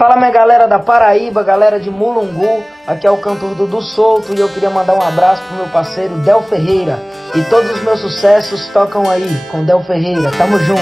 Fala minha galera da Paraíba, galera de Mulungu, aqui é o cantor Dudu Solto e eu queria mandar um abraço pro meu parceiro Del Ferreira. E todos os meus sucessos tocam aí com Del Ferreira, tamo junto.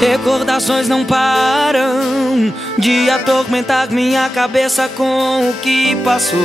Recordações não param de atormentar minha cabeça com o que passou.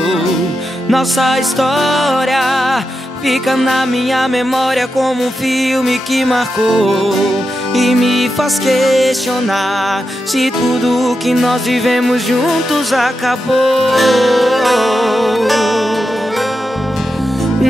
Nossa história fica na minha memória como um filme que marcou e me faz questionar se tudo que nós vivemos juntos acabou.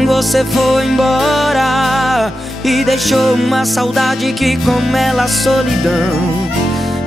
Você foi embora e deixou uma saudade que, como ela, a solidão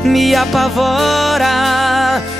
me apavora,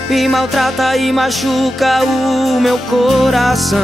me maltrata e machuca o meu coração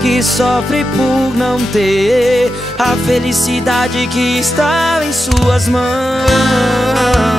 que sofre por não ter a felicidade que está em suas mãos.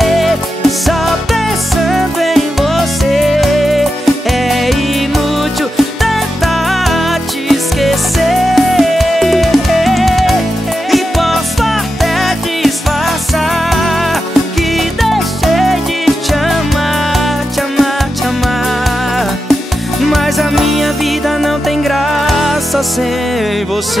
Sem você.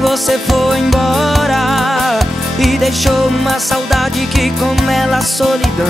Você foi embora e deixou uma saudade que, com ela, a solidão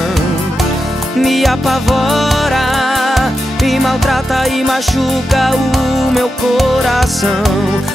me apavora maltrata e machuca o meu coração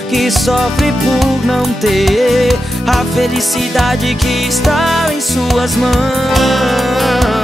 que sofre por não ter a felicidade que está em suas mãos.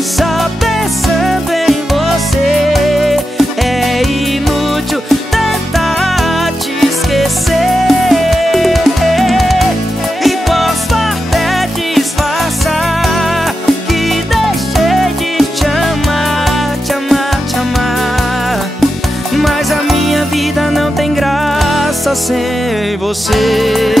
Sem você.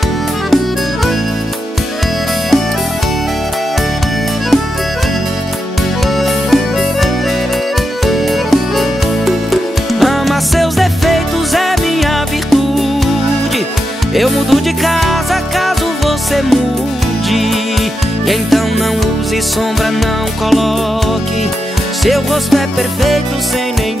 Eu mudo de casa caso você mude. Então não use sombra, não coloque. Seu rosto é perfeito sem nenhum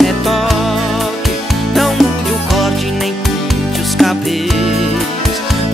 retoque. Não mude o corte, nem pinte os cabelos.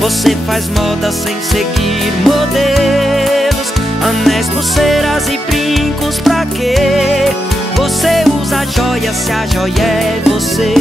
Você faz moda sem seguir modelos. Anéis, pulseiras e brincos pra quê? Você usa joia se a joia é você.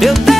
Eu tenho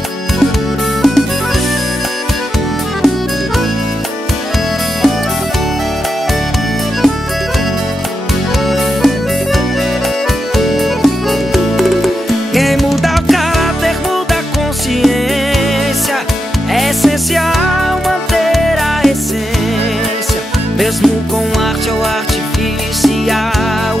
morte é o artificial.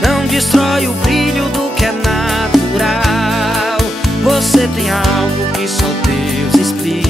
Não destrói o brilho do que é natural. Você tem algo que só Deus explica.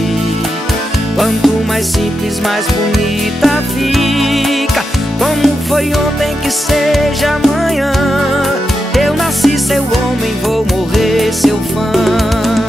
Quanto mais simples, mais bonita fica. Como foi ontem que seja amanhã. Eu nasci seu homem, vou morrer seu fã.